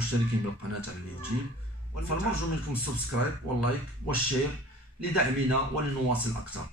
المشتركين بالقناة على اليوتيوب. فالمرجو منكم ال subscribe وال like وال share لدعمنا ولنواصل أكثر.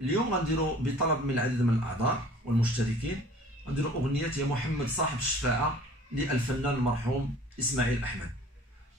اليوم غنديروا بطلب من العديد من الأعضاء والمشتركين. غنديروا أغنية يا محمد صاحب الشفاعة للفنان المرحوم إسماعيل أحمد.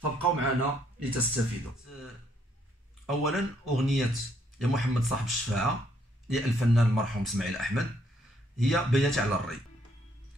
فابقوا معنا لتستفيدوا. اولا أغنية يا محمد صاحب الشفاعة للفنان المرحوم إسماعيل أحمد. هي بيات على ال ré.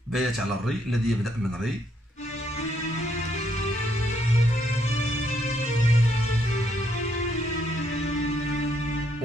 بيات على ال ré الذي يبدأ من ré.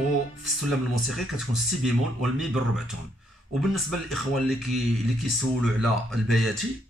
وفي السلم الموسيقي كتكون si bémol وال mi بالربع ton وبالنسبة للإخوان اللي كي اللي كيسولوا على البياتي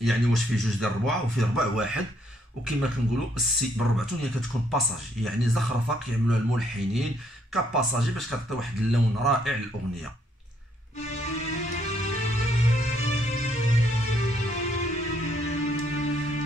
يعني واش فيه جوج ديال الربع وفيه ربع واحد وكما كنقولوا ال si بالربع ton هي كتكون passage يعني زخرفة كيعملوها الملحنين كباساجي باش كتعطي واحد اللون رائع للأغنية.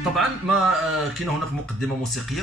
طبعا ما آه، كاين هناك مقدمة موسيقية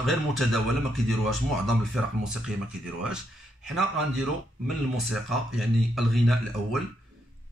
غير متداولة ما كيديروهاش. معظم الفرق الموسيقية ما كيديروهاش. حنا غنديروا من الموسيقى يعني الغناء الأول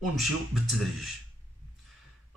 ونمشيو بالتدريج.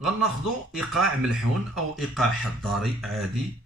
غناخذوا إيقاع ملحون أو إيقاع حضاري عادي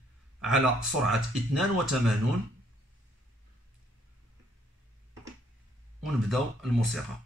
على سرعة 82 ونبدأو الموسيقى.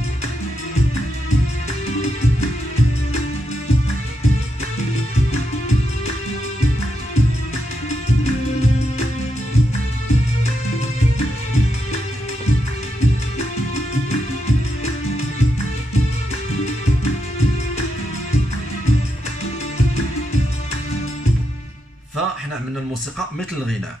عملنا الموسيقى مثل الغناء.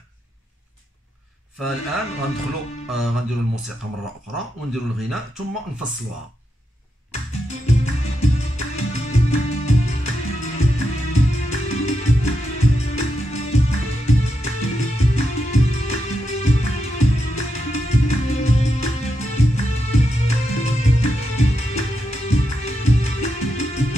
فالآن غندخلوا آه غنديروا الموسيقى مرة أخرى ونديروا الغناء ثم نفصلوها.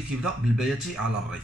اللي كيبدا بالبياتي على الري.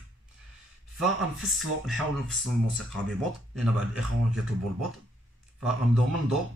فنفصلوا نحاولوا نفصلوا الموسيقى ببطء لأن بعض الإخوان كيطلبوا البطء. فغنبداو من دو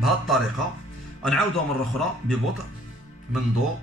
بهذه الطريقة نعاودها مرة أخرى ببطء من دو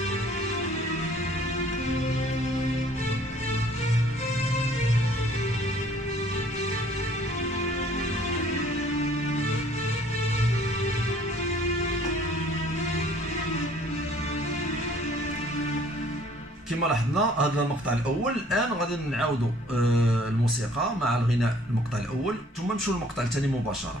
كما لاحظنا هذا المقطع الأول. الآن غادي نعاودوا آه، الموسيقى مع الغناء المقطع الأول. ثم نمشيو للمقطع الثاني مباشرة.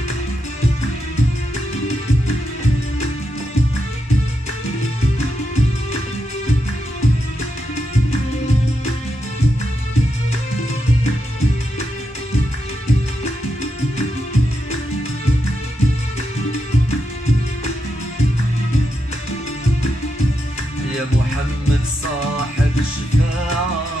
يا محمد صاحب الشفاعة.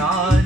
night.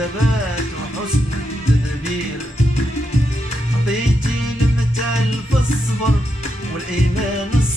والثبات وحسن التدبير. عطيتي المثال في الصبر والإيمان الصادق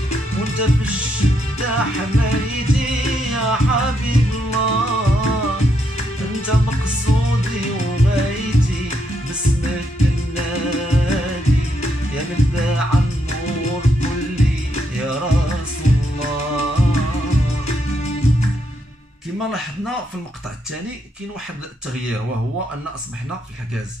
كما لاحظنا في المقطع الثاني كاين واحد التغيير وهو أن أصبحنا في الحجاز.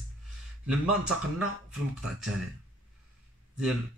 لما انتقلنا في المقطع الثاني ديال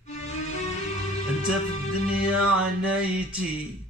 أنت في الدنيا عنايتي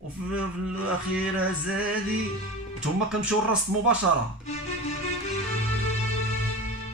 وفي في الأخيرة زادي. ثم كنمشيو للرصد مباشرة.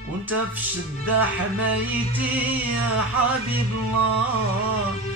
وأنت في الشدة حمايتي يا حبيب الله.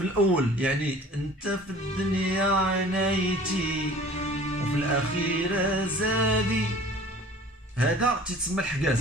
في الأول يعني أنت في الدنيا عنايتي وفي الأخيرة زادي. هذا تسمى الحجاز.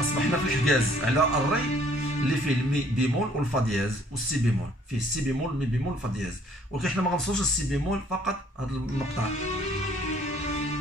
أصبحنا في الحجاز على ال ré اللي فيه ال mi bémol وال fa dièse وال si bémol. فيه ال si bémol ال mi bémol وال fa dièse ولكن حنا ما غنوصلوش ال si bémol فقط هذا المقطع.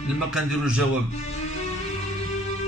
لما كنديروا الجواب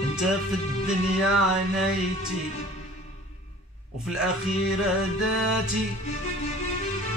أنت في الدنيا عنايتي وفي الأخيرة زادي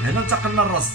هنا انتقلنا للراست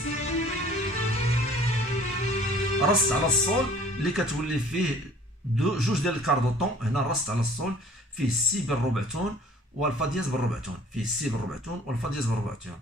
راست على ال sol اللي كتولي فيه دو جوج ديال ال quart de ton. هنا راست على ال sol فيه ال si بالربع ton وال fa dièse بالربع ton فيه ال si بالربع ton وال fa dièse بالربع ton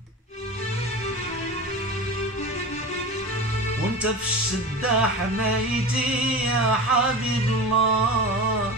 وانت في الشدة حمايتي يا حبيب الله.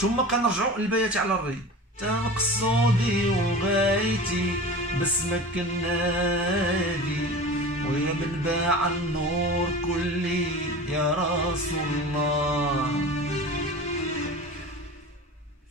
ثم كنرجعوا للبيات على الري. تا مقصودي وغايتي باسمك النادي ويا منبع النور كلي يا رسول الله.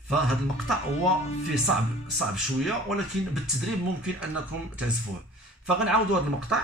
فهذا المقطع هو فيه صعب صعب شوية ولكن بالتدريب ممكن أنكم تعزفوه. فغنعاودوا هذا المقطع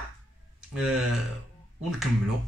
آه ونكملوا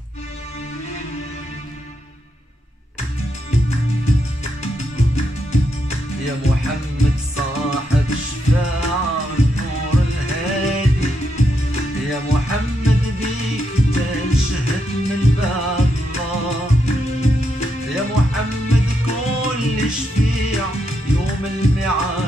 كل شفيع يوم الميعاد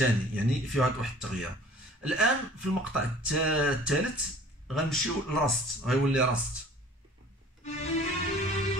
الثاني يعني فيه واحد التغيير. الآن في المقطع الثالث غنمشيو لراست غيولي راست.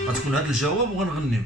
غتكون هذا الجواب وغنغنيو.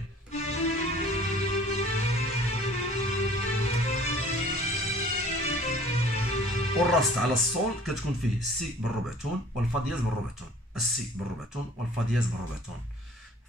والراست على ال sol كتكون فيه ال si بالربع ton وال fa dièse بالربع ton. ال si بالربع ton وال fa dièse بالربع ton.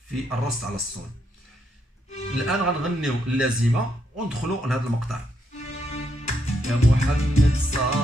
في الراست على ال sol. الآن غنغنيو اللازمة وندخلوا لهذا المقطع. يا محمد صاحب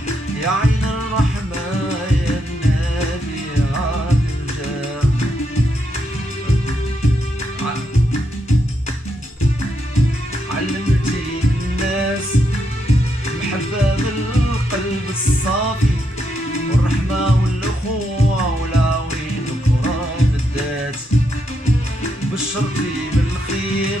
بشرتي بالخير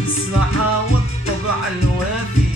السماحة والطبع الوافي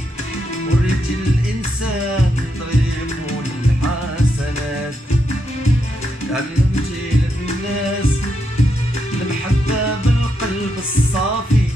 وريتي الإنسان طريق الحسنات. علمتي للناس المحبة بالقلب الصافي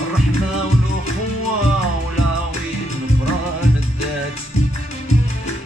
الرحمة والأخوة والعوين وقران الذات.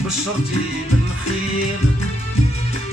بشرتي بالخير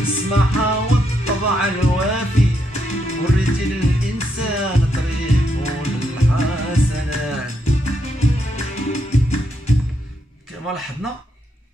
السماحة والطبع الوافي للإنسان كما لاحظنا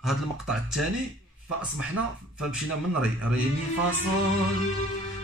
هذا المقطع الثاني فأصبحنا فمشينا من ré ré mi fa sol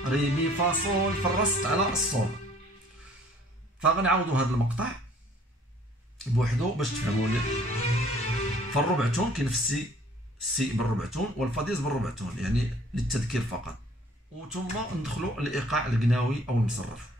ré mi fa sol فراست على ال sol فغنعاودوا هذا المقطع بوحدو باش تفهموا لي. فالربع تون كاين في السي السي بالربع تون والفاديز بالربع تون يعني للتذكير فقط. وثم ندخلوا الايقاع القناوي أو المصرف.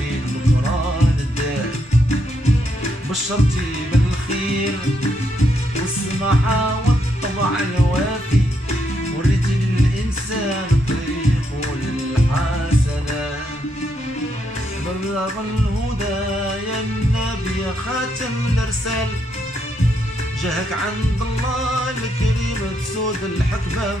جاهك عند الله الكريم تسود الحكمة.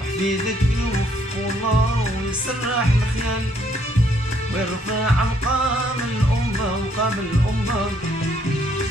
وحفيدك يوفق الله ويسرح الخيال. ويرفع مقام الأمة وقام الأمة.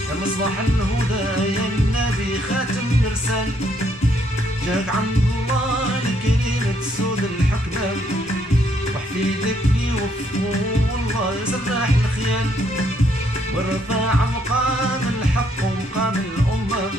يا مصباح الهدى يا النبي خاتم مرسال جاك عند الله الكريم تسود الحكمة. وحفيدك يوفق والله يسرح الخيال. ورفع مقام الحق ومقام الأمة.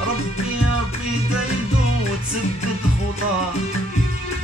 ربي يا ربي دايدو وتسدد خطاه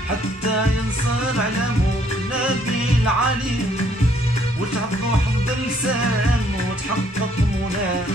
حتى ينصر علمه نبي العليم وتحفظوا حفظ اللسان وتحقق مناه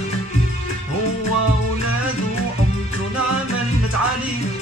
هو أولاد وأمته نعمل متعاليم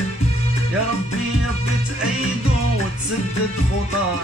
يا ربي ربي تأيدوا وتسدد خطاه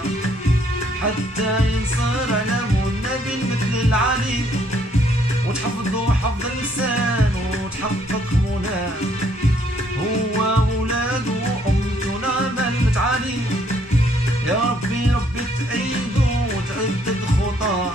حتى ينصر علمه النبي مثل العلي. وتحفظوا حفظ اللسان وتحقق مناه هو أولاد وأمته نعمل متعالي. يا ربي ربي تأيدوا وتعدد خطاه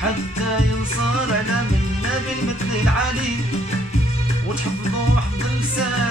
حتى ينصر على من نبي مثل العلي. وتحفظوا حفظ اللسان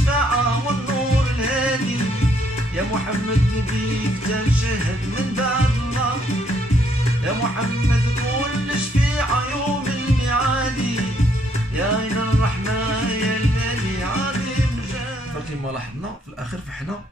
الشفاعة والنور الهادي. يا محمد نبيك تنشهد من بعد يا محمد الميعادي يا عين الرحمة يا الذي عظيم جاد. فكما لاحظنا في الأخير فحنا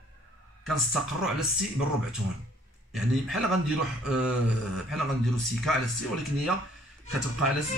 كنستقروا على ال si بالربع ton. يعني بحال غنديروا آه، بحال غنديروا سيكا على ال si ولكن هي كتبقى على si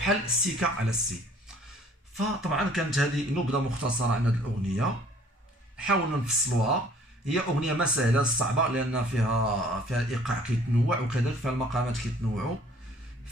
بحال السيكا على السي. فطبعا كانت هذه نبذة مختصرة عن هذه الأغنية. حاولنا نفصلوها. هي أغنية ما سهلة صعبة لأن فيها فيها الايقاع كيتنوع وكذلك فيها المقامات كيتنوعوا.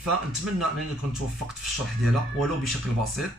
فنتمنى أنني كنت توفقت في الشرح ديالها ولو بشكل بسيط.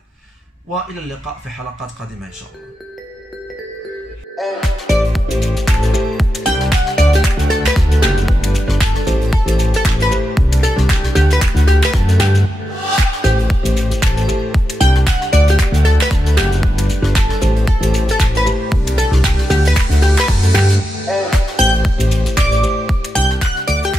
وإلى اللقاء في حلقات قادمة إن شاء الله.